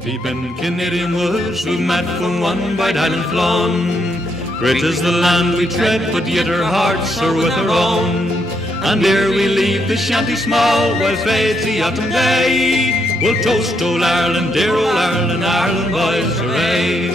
Deep in Canadian woods we met from one bright island flown. Great is the land we tread, but yet our hearts are with our own. And ere we leave the shanty small, while fades the autumn day, we'll toast old Ireland, dear old Ireland, Ireland boys, hooray!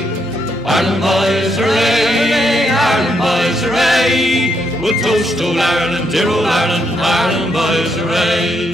Ireland boys, hooray! Ireland boys, hooray! We'll toast old Ireland, dear old Ireland, Ireland boys, hooray!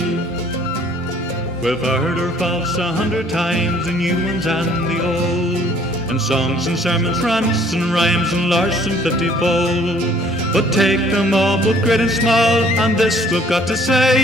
We've heard her faults a hundred times, the new ones and the old, and songs and sermons, rants and rhymes and larks and fifty-fold. But take them all, both great and small, and this we've got to say: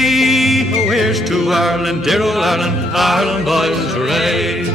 Oh, here's to Ireland, dear old Ireland, Ireland boys, hooray!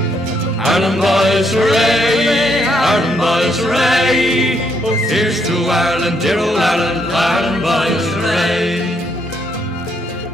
Ireland boys, hooray! Ireland boys, hooray! Oh, here's to Ireland, dear old Ireland, Ireland boys, hooray!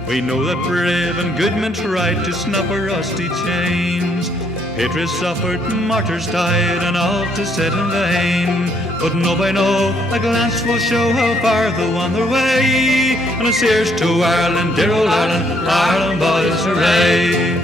We know that brave and good men tried to snap our rusty chains. Patriots suffered, martyrs died, and all to set in vain. But no by no, a glance will show how far they'll on their way. And it's here's to Ireland, dear old Ireland, Ireland boys, hooray!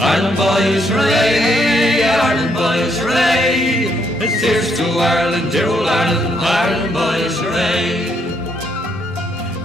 Ireland boys, hooray! Ireland boys, hooray! It's here's to Ireland, dear old Ireland, Ireland boys, hooray!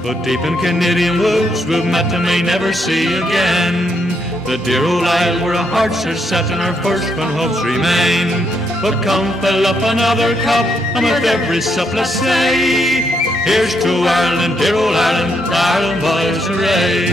But deep in Canadian woods we've met and may never see again. The dear old isle where our hearts are set and our first when hopes remain. But come fill up another cup and with every sup let's say, Here's to Ireland, dear old Ireland, Ireland boys hooray.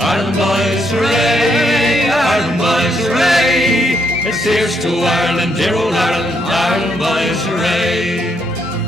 Ireland boys hooray, Ireland boys hooray. It's here's to Ireland, dear old Ireland, Ireland boys hooray.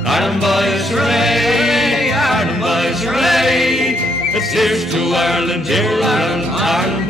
Ireland boys hooray, It's here's to Ireland, dear Ireland, Ireland.